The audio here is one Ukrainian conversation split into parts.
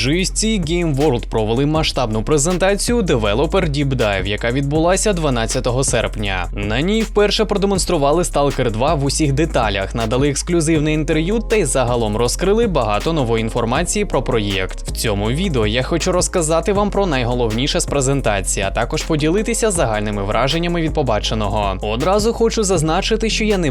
GSC Game World провели масштабну презентацію Developer Deep Dive, яка відбулася 12 серпня. На ній вперше продемонстрували Stalker 2 в усіх деталях, надали ексклюзивне інтерв'ю та й загалом розкрили багато нової інформації про проєкт. В цьому відео я хочу розказати вам про найголовніше з презентації, а також поділитися загальними враженнями від побаченого. Одразу хочу зазначити, що я не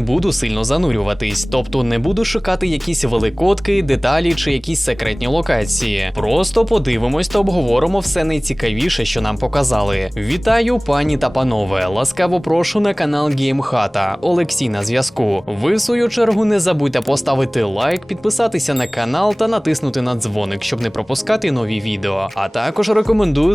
буду сильно занурюватись, тобто не буду шукати якісь великодки, деталі чи якісь секретні локації. Просто подивимось та обговоримо все найцікавіше, що нам показали. Вітаю, пані та панове! Ласкаво прошу на канал GameHata. Олексій на зв'язку. Ви в свою чергу не забудьте поставити лайк, підписатися на канал та натиснути на дзвоник, щоб не пропускати нові відео. А також рекомендую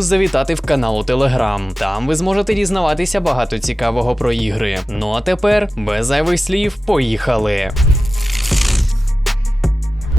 завітати в канал у Телеграм. Там ви зможете дізнаватися багато цікавого про ігри. Ну а тепер, без зайвих слів, поїхали!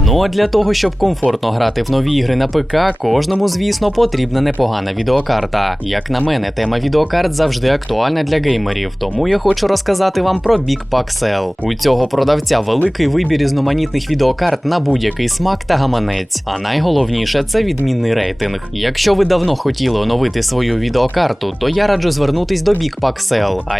Ну а для того, щоб комфортно грати в нові ігри на ПК, кожному, звісно, потрібна непогана відеокарта. Як на мене, тема відеокарт завжди актуальна для геймерів, тому я хочу розказати вам про Big Pixel. У цього продавця великий вибір різноманітних відеокарт на будь-який смак та гаманець. А найголовніше це відмінний рейтинг. Якщо ви давно хотіли оновити свою відеокарту, то я раджу звернутись до Big Pixel. А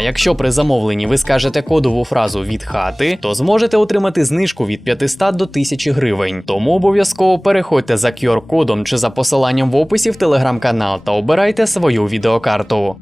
якщо при замовленні ви скажете кодову фразу від хати, то зможете отримати знижку від 500 до 1000 гривень. Тому обов'язково переходьте за QR-кодом чи за посиланням в описі в телеграм-канал та обирайте свою відеокарту.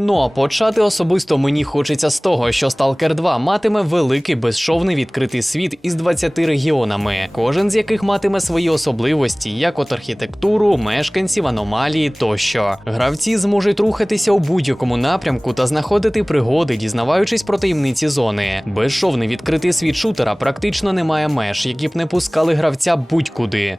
Ну а почати особисто мені хочеться з того, що Stalker 2 матиме великий безшовний відкритий світ із 20 регіонами, кожен з яких матиме свої особливості, як от архітектуру, мешканців, аномалії тощо. Гравці зможуть рухатися у будь-якому напрямку та знаходити пригоди, дізнаваючись про таємниці зони. Безшовний відкритий світ шутера практично не має меж, які б не пускали гравця будь-куди.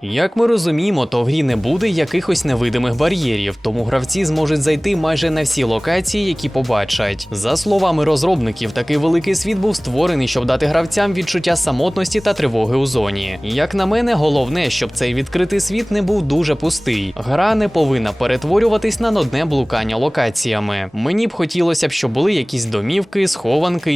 Як ми розуміємо, то в грі не буде якихось невидимих бар'єрів, тому гравці зможуть зайти майже на всі локації які побачать. За словами розробників, такий великий світ був створений, щоб дати гравцям відчуття самотності та тривоги у зоні. Як на мене, головне, щоб цей відкритий світ не був дуже пустий. Гра не повинна перетворюватись на нудне блукання локаціями. Мені б хотілося б, щоб були якісь домівки, схованки,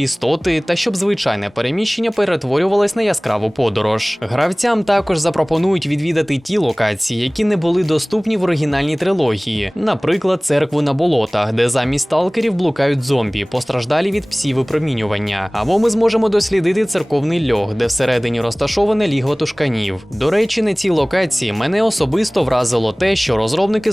істоти, та щоб звичайне переміщення перетворювалось на яскраву подорож. Гравцям також запропонують відвідати ті локації, які не були доступні в оригінальній трилогії, наприклад, церкву на болотах, де замість сталкерів блукають зомбі, постраждалі від псі випромінювання. Або ми зможемо дослідити церковний льох, де всередині розташоване лігво тушканів. До речі, на цій локації мене особисто вразило те, що розробники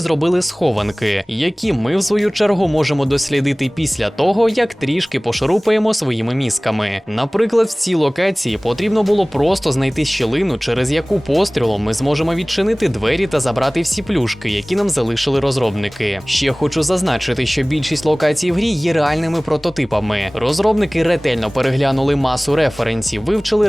зробили схованки, які ми в свою чергу можемо дослідити після того, як трішки пошурупаємо своїми мізками. Наприклад, в цій локації потрібно було просто знайти щілину, через яку пострілом ми зможемо відчинити двері та забрати всі плюшки, які нам залишили розробники. Ще хочу зазначити, що більшість локацій в грі є реальними прототипами. Розробники ретельно переглянули масу референсів, вивчили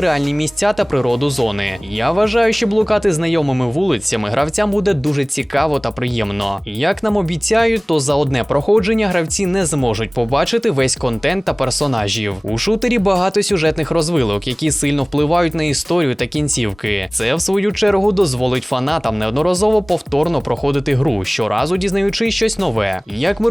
реальні місця та природу зони. Я вважаю, що блукати знайомими вулицями гравцям буде дуже цікаво та приємно. Як нам обіцяють, то за одне проходження гравці не зможуть побачити весь контент та персонажів. У шутері багато сюжетних розвилок, які сильно впливають на історію та кінцівки. Це в свою чергу дозволить фанатам неодноразово повторно проходити гру, щоразу дізнаючи щось нове. Як ми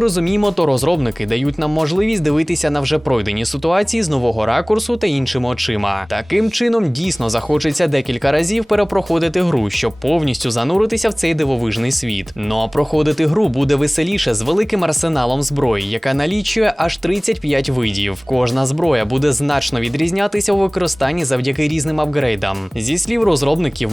розуміємо, то розробники дають нам можливість дивитися на вже пройдені ситуації з нового ракурсу та іншими очима. Таким чином дійсно захочеться декілька разів перепроходити гру, щоб повністю зануритися в цей дивовижний світ. Ну а проходити гру буде веселіше з великим арсеналом зброї, яка налічує аж 35 видів. Кожна зброя буде значно відрізнятися у використанні завдяки різним апгрейдам. Зі слів розробників,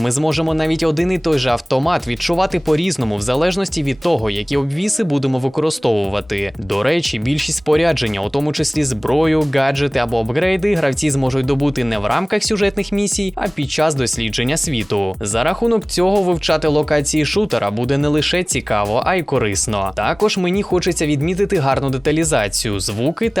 ми зможемо навіть один і той же автомат відчувати по-різному, в залежності від того, які обвіси будемо використовувати. До речі, більшість спорядження, у тому числі зброю, гаджети або апгрейди, гравці зможуть добути не в рамках сюжетних місій, а під час дослідження світу. За рахунок цього вивчати локації шутера буде не лише цікаво, а й корисно. Також мені хочеться відмітити гарну деталізацію, звуки та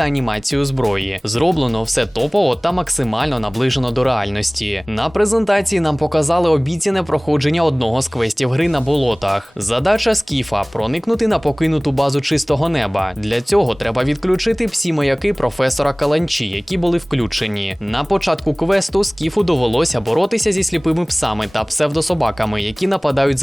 анімацію зброї. Зроблено все топово та максимально наближено до реальності. На презентації нам показали обіцяне проходження одного з квестів гри на болотах. Задача Скіфа проникнути на покинуту базу чистого неба, Для цього треба відключити всі маяки професора Каланчі, які були включені. На початку квесту Скіфу довелося боротися зі сліпими псами та псевдособаками, які нападають з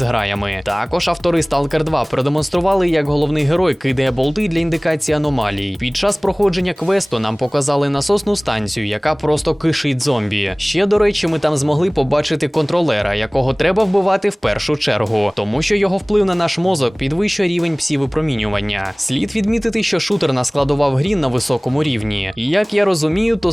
граями. Також автори Stalker 2 продемонстрували, як головний герой кидає болти для індикації аномалій. Під час проходження квесту нам показали насосну станцію, яка просто кишить зомбі. Ще до речі, ми там змогли побачити контролера, якого треба вбивати в першу чергу, тому що його вплив на наш мозок підвищує рівень псівипромінювання. Слід відмітити, що шутер наскладував грі на високому рівні. І як я розумію, то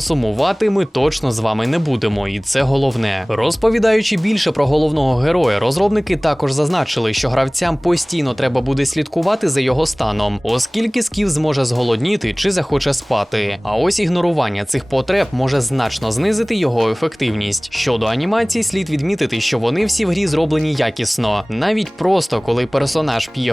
сумувати ми точно з вами не будемо, і це головне. Розповідаючи більше про головного героя, розробники також зазначили, що гравцям постійно треба буде слідкувати за його станом, оскільки скіф зможе зголодніти чи захоче спати. А ось ігнорування цих потреб може значно знизити його ефективність. Щодо анімацій, слід відмітити, що вони всі в грі зроблені якісно. Навіть просто коли персонаж п'є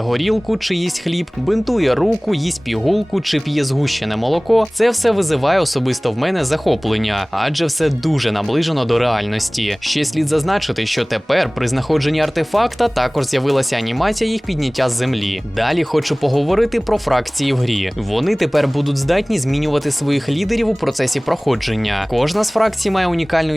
горілку чи їсть хліб, бинтує руку, їсть пігулку чи п'є згущене молоко, це все визиває особисто в мене захоплення, адже все дуже наближено до реальності. Ще слід зазначити, що тепер при знаходженні артефакта також з'явилася анімація їх підняття з землі. Далі хочу поговорити про фракції в грі. Вони тепер будуть здатні змінювати своїх лідерів у процесі проходження. Кожна з фракцій має унікальну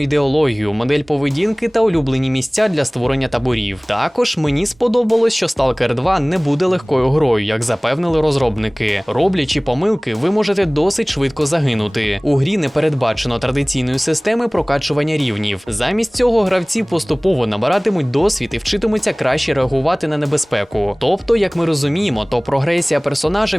ідеологію, модель поведінки та улюблені місця для створення таборів. Також мені сподобалось, що Stalker 2 не буде легкою грою, як запевнили розробники. Роблячи помилки, ви можете досить швидко загинути. У грі не передбачено традиційної системи прокачування рівнів. Замість цього гравці поступово набиратимуть досвід і вчитимуться краще реагувати на небезпеку. Тобто, як ми розуміємо, то прогресія персонажа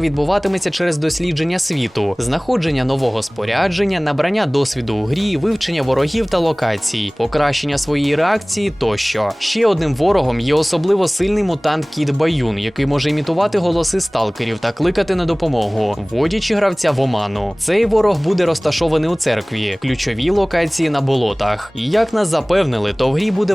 відбуватиметься через дослідження світу, знаходження нового спорядження, набрання досвіду у грі, вивчення ворогів та локацій, покращення своєї реакції тощо. Ще одним ворогом є особливо сильний мутант Кіт Баюн, який може імітувати голоси сталкерів та кликати на допомогу, вводячи гравця в оману. Цей ворог буде розташований у церкві, ключові локації на болотах. І як нас запевнили, то в грі буде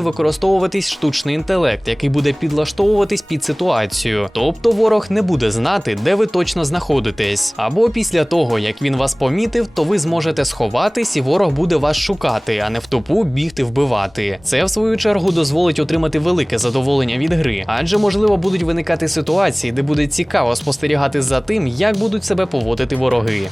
використовуватись штучний інтелект, який буде підлаштовуватись під ситуацію. Тобто ворог не буде знати, де ви точно знаходитесь. Або після того, як він вас помітив, то ви зможете сховатись, і ворог буде вас шукати, а не в тупу бігти вбивати. Це в свою чергу дозволить отримати велике задоволення від гри, адже можливо будуть виникати ситуації, де буде цікаво спостерігати за тим, як будуть себе поводити вороги.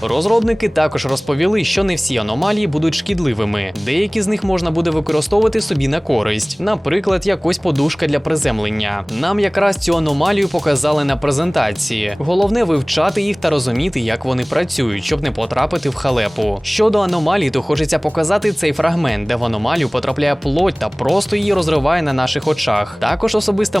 Розробники також розповіли, що не всі аномалії будуть шкідливими. Деякі з них можна буде використовувати собі на користь, наприклад, якось подушка для приземлення. Нам якраз цю аномалію показали на презентації. Головне вивчати їх та розуміти, як вони працюють, щоб не потрапити в халепу. Щодо аномалій, то хочеться показати цей фрагмент, де в аномалію потрапляє плоть та просто її розриває на наших очах. Також особисто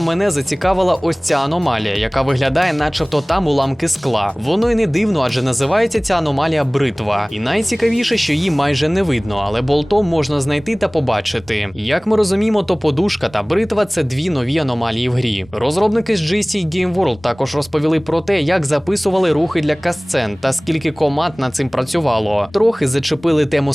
мене зацікавила ось ця аномалія, яка виглядає, начебто там уламки скла. Воно й не дивно, адже називається ця аномалія бритва. І найцікавіше, що її майже не видно, але болтом можна знайти та побачити. Як ми розуміємо, то подушка та бритва це дві нові аномалії в грі. Розробники з GSC Game World також розповіли про те, як записували рухи для касцен та скільки команд над цим працювало. Трохи зачепили тему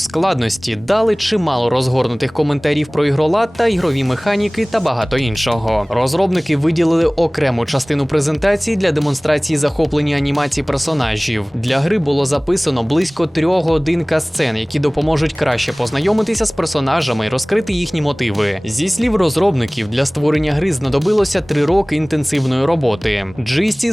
складності, дали чимало розгорнутих коментарів про ігролад та ігрові механіки та багато іншого. Розробники виділили окрему частину презентації для демонстрації захоплення анімацій персонажів. Для гри було записано близько трьох годин касцен, які допоможуть краще познайомитися з персонажами і розкрити їхні мотиви. Зі слів розробників, для створення гри знадобилося три роки інтенсивної роботи. GST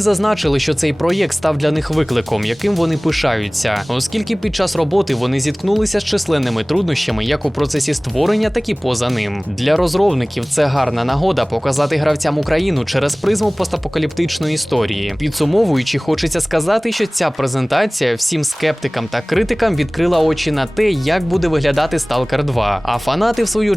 зазначили, що цей проєкт став для них викликом, яким вони пишаються, оскільки під час роботи вони зіткнулися з численними труднощами як у процесі створення, так і поза ним. Для розробників це гарна нагода показати гравцям Україну через призму постапокаліптичної історії. Підсумовуючи, хочеться сказати, що ця презентація всім скептикам та критикам відкрила очі на те, як буде виглядати Stalker 2. А фанати, в свою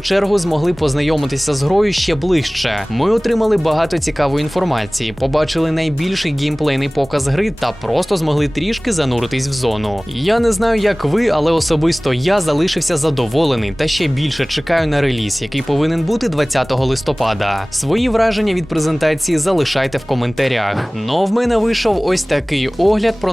чергу, змогли познайомитися з грою ще ближче. Ми отримали багато цікавої інформації, побачили найбільший геймплейний показ гри та просто змогли трішки зануритись в зону. Я не знаю, як ви, але особисто я залишився задоволений та ще більше чекаю на реліз, який повинен бути 20 листопада. Свої враження від презентації залишайте в коментарях. Ну в мене вийшов ось такий огляд про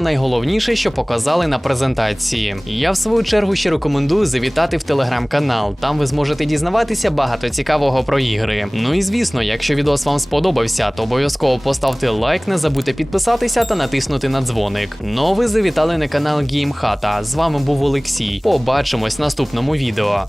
найголовніше, що показали на презентації. Я в свою чергу ще рекомендую завітати в телеграм-канал. Там ви зможете дізнаватися багато цікавого про ігри. Ну і звісно, якщо відос вам сподобався, то обов'язково поставте лайк, не забудьте підписатися та натиснути на дзвоник. Ну а ви завітали на канал Геймхата. З вами був Олексій. Побачимось в наступному відео.